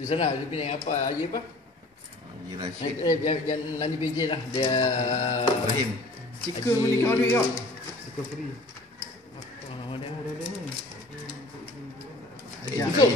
Di sana dia pilih apa? Haji apa? Haji Rashid. Eh, eh yang dia Nani BJ lah. Dia Ibrahim. Cikgu Haji... nama dia. ada dia ni? Haji Yusuf.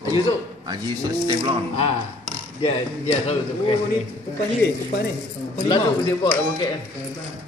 Haji Yusuf. Haji Yusuf Steblon. Ah. Dia dia tahu tu. pakai. Oh ni kupas ni, kupas ni. Kalau tu dia buat poket kan.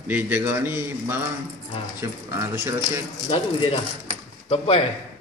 Dia jaga ni barang. Ha. Siap ah Rusia ah, Rashid. Dah dia dah. Tempai.